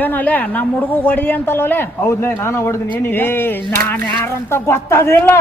ಏನಲ್ಲೇ ನಮ್ಮ ಹುಡುಗ ಹೊಡಿ ಅಂತಲ್ಲೋಲೆ ಹೌದ್ಲೇ ನಾನು ಹೊಡೆದಿನಿ ಏನಿದೆ ನಾನು ಯಾರಂತ ಗೊತ್ತಾದಿಲ್ಲ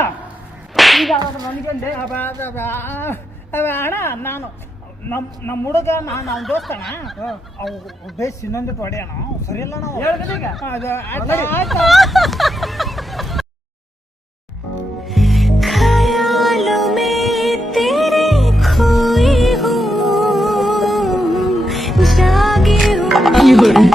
ಅಣ್ಣ ನಾನು ನಮ್ಮ ನಮ್ಮ ಹುಡುಗ ನಾನು ಅವ್ನ ದೋಸ್ತನ ಅವು ಬೇಸ್ ಇನ್ನೊಂದು ಪಡೆಯೋಣ ಸರಿಯಲ್ಲ ನಾವು ಹೇಳಿದ್ರೆ ಈಗ ಅದು ಆಯ್ತು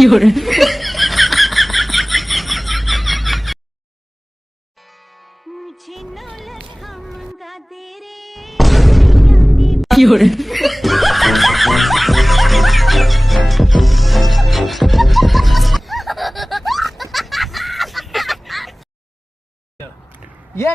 有人。ಏನ್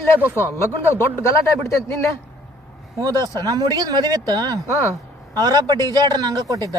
ಲೇ ದೋಸ್ತ ಲಗ್ನದಾಗ ದೊಡ್ಡ ಗಲಾಟೆ ಬಿಡ್ತೈತೆ ನಿನ್ನೆ? ಹ್ಞೂ ದೋಸ್ತ ನಮ್ಮ ಹುಡುಗಿದ್ ಮದುವೆ ಇತ್ತು. ಹಾ. ಅವರಪ್ಪ ಡಿಜಾರ್ಡ್ರ್ ನಂಗ ಕೊಟ್ಟಿದ್ದ.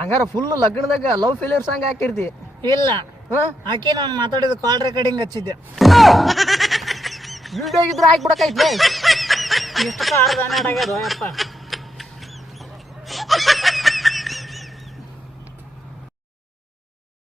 ಹಂಗಾರ ಫುಲ್ ಲಗ್ನದಾಗ ಲವ್ ಫೇಲಿಯರ್ ಸಾಂಗ್ ಹಾಕಿರ್ತಿ. ಇಲ್ಲ. ಹಾ? ಆಕೆ ನಾನು ಮಾತಾಡಿದ ಕಾಲ್ ರೆಕಾರ್ಡಿಂಗ್ ಹಚ್ಚಿದ್ದೆ. ವಿಡಿಯೋ ಇದ್ರೆ ಹಾಕಿ ini sekarang ada kayak doang apa?